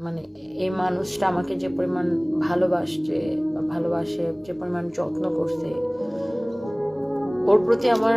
মানে এই মানুষটা আমাকে যে পরিমাণ ভালোবাসছে বা ভালোবাসে, যে পরিমাণ যত্ন করছে, ওর প্রতি আমার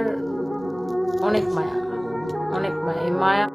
অনেক মায়া অনেক মায়া, এই মায়া।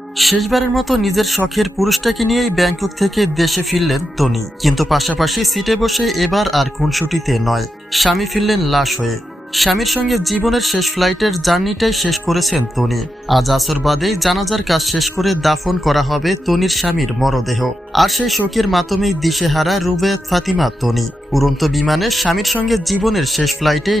শেষবারের মতো নিজের শখের পুরুষটাকে নিয়েই ব্যাংকক থেকে দেশে ফিরলেন তনি। কিন্তু পাশাপাশি সিটে বসে এবার আর খুনসুটিতে নয়। স্বামী ফিরলেন লাশ হয়ে। স্বামীর সঙ্গে জীবনের শেষ ফ্লাইটের জার্নিটাই শেষ করেছেন তনি। আজ আসর বাদেই জানাজার কাজ শেষ করে দাফন করা হবে তনির স্বামীর মরদেহ। আর সেই শোকের মাতমেই দিশেহারা রুবেয়াত ফাতিমা তনি। উড়ন্ত বিমানে স্বামীর সঙ্গে জীবনের শেষ ফ্লাইটে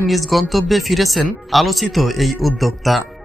নিজ গন্তব্যে ফিরেছেন আলোচিত এই উদ্যোক্তা।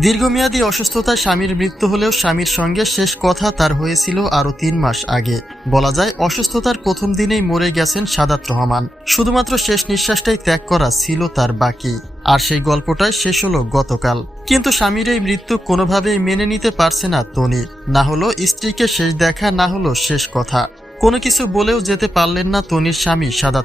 দীর্ঘমেয়াদী অসুস্থতায় স্বামীর মৃত্যু হলেও স্বামীর সঙ্গে শেষ কথা তার হয়েছিল আরও তিন মাস আগে। বলা যায়, অসুস্থতার প্রথম দিনেই মরে গেছেন সাদাত রহমান। শুধুমাত্র শেষ নিঃশ্বাসটাই ত্যাগ করা ছিল তার বাকি। আর সেই গল্পটাই শেষ হলো গতকাল। কিন্তু স্বামীর এই মৃত্যু কোনোভাবেই মেনে নিতে পারছে না তনি। না হলো স্ত্রীকে শেষ দেখা, না হলো শেষ কথা। কোনো কিছু বলেও যেতে পারলেন না তনির স্বামী সাদাত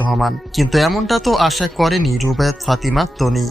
রহমান। কিন্তু এমনটা তো আশা করেনি রুবায়ত ফাতিমা তনি।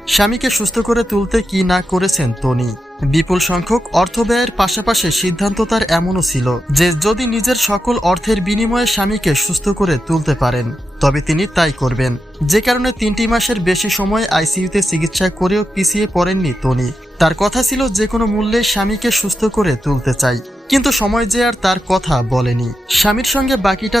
স্বামীকে সুস্থ করে তুলতে কি না করেছেন তনি। বিপুল সংখ্যক অর্থ ব্যয়ের পাশাপাশি সিদ্ধান্ত তার এমনও ছিল যে যদি নিজের সকল অর্থের বিনিময়ে স্বামীকে সুস্থ করে তুলতে পারেন, তবে তিনি তাই করবেন। যে কারণে তিনটি মাসের বেশি সময় আইসিইউতে চিকিৎসা করেও পিছিয়ে পড়েননি তনি। তার কথা ছিল যে কোনো মূল্যে স্বামীকে সুস্থ করে তুলতে চাই, কিন্তু সময় যে আর তার কথা বলেনি। স্বামীর সঙ্গে বাকিটা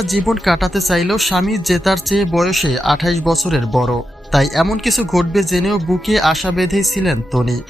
জীবন কাটাতে চাইলেও স্বামী যে তার চেয়ে বয়সে আঠাইশ বছরের বড়। তাই এমন কিছু ঘটবে জেনেও বুকে আশা বেঁধেই ছিলেন তনি।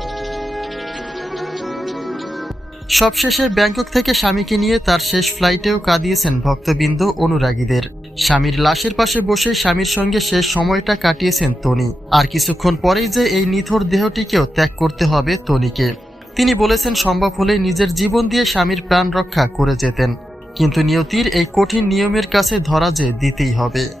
সবশেষে ব্যাংকক থেকে স্বামীকে নিয়ে তার শেষ ফ্লাইটেও কাঁদিয়েছেন ভক্তবৃন্দ অনুরাগীদের। স্বামীর লাশের পাশে বসে স্বামীর সঙ্গে শেষ সময়টা কাটিয়েছেন তনি। আর কিছুক্ষণ পরেই যে এই নিথর দেহটিকেও ত্যাগ করতে হবে তনিকে। তিনি বলেছেন, সম্ভব হলে নিজের জীবন দিয়ে স্বামীর প্রাণ রক্ষা করে যেতেন। কিন্তু নিয়তির এই কঠিন নিয়মের কাছে ধরা যে দিতেই হবে।